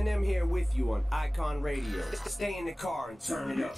And I'm here with you on Icon Radio. Stay in the car and turn it up.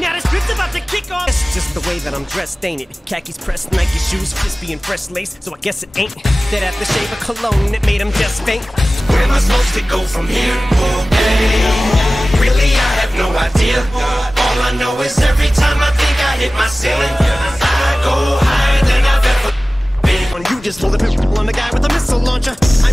Now this script's about to kick off. It's just the way that I'm dressed, ain't it? Khakis pressed, Nike shoes, crispy and fresh lace. So I guess it ain't that aftershave of cologne that made him just faint. Where am I supposed to go from here? Okay. Really, I have no idea. All I know is every time I think I hit my ceiling, I go higher than I've ever been. You just roll the pimple on the guy with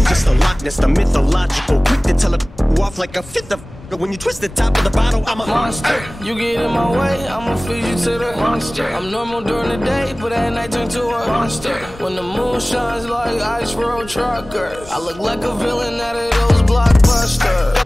just a Loch Ness, the mythological, quick to tell it off like a fifth of. When you twist the top of the bottle, I'm a monster. You get in my way, I'ma feed you to the monster. I'm normal during the day, but at night turn to a monster. When the moon shines like ice road truckers, I look like a villain out of those blockbusters.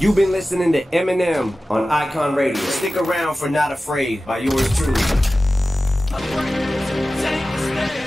You've been listening to Eminem on Icon Radio. Stick around for Not Afraid by yours truly.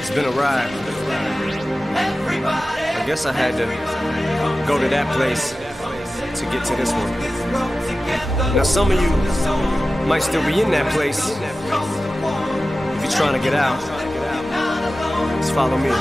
It's been a ride. I guess I had to go to that place to get to this one. Now, some of you might still be in that place. If you're trying to get out, just follow me.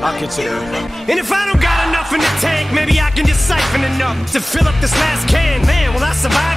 I'll get you there. And if I don't got enough in the tank, maybe I can just siphon enough to fill up this last can. Man, will I survive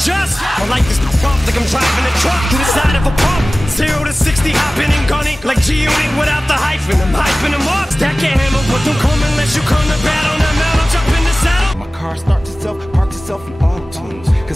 I can adjust. I like this pump like I'm driving a truck to the side of a pump. Zero to 60, hopping and gunning like G-Unit without the hyphen. I'm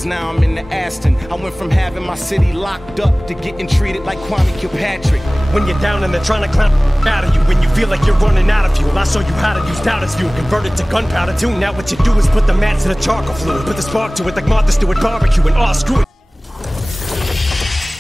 Cause now I'm in the Aston. I went from having my city locked up to getting treated like Kwame Kilpatrick. When you're down and they're trying to clown out of you, when you feel like you're running out of fuel, I show you how to use doubt as fuel, convert it to gunpowder too. Now what you do is put the mats to the charcoal fluid, put the spark to it like Martha Stewart barbecue, and all screw it.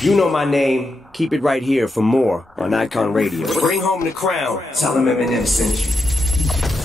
You know my name. Keep it right here for more on Icon Radio. Bring home the crown. Tell them Eminem sent you.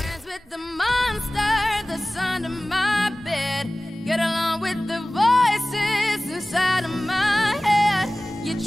Dance with the monster that's under my bed. Get along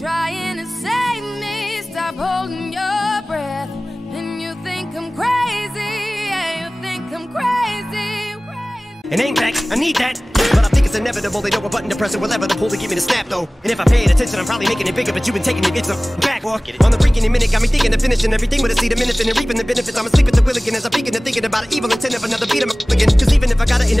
trying to save me. Stop holding your breath. And you think I'm crazy. Yeah, you think I'm crazy. crazy. And ain't back, I need that. But I think it's inevitable. They know what button to press and will ever the pull to get me to snap though. And if I paid attention, I'm probably making it bigger. But you've been taking it, it's a back walk. On the freaking minute, got me thinking of finishing everything with a seed of minute and reaping the benefits. I'm asleep at the wheel again as I'm thinking and thinking about an evil intent of another beat. I'm again. Cause even if I got it in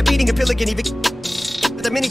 a beating a pill again, even the mini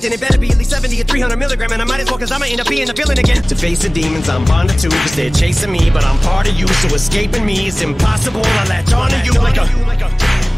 then it better be at least 70 or 300 milligram and I might as well cause I'ma end up being the villain again. To face the demons I'm bonded to cause they're chasing me But I'm part of you so escaping me is impossible. I latch on to you like a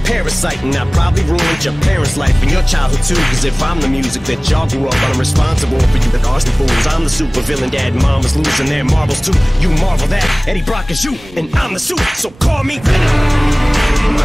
parasite And I probably ruined your parents' life and your childhood too. Cause if I'm the music that y'all grew up on I'm responsible for you. The Austin fools I'm the super villain dad and mom is losing their marbles too. You marvel that Eddie Brock is you and I'm the suit So call me Venom.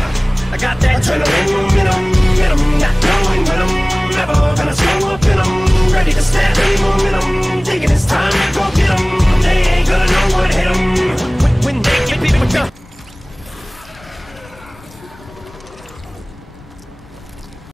I got that adrenaline, venom, venom, not knowing when I'm